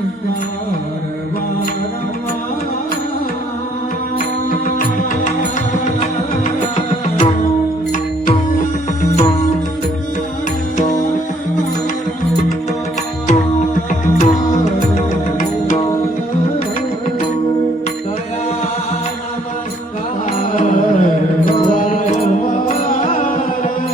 Mm-hmm.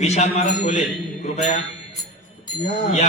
विशाल महाराज खोले कृपया या.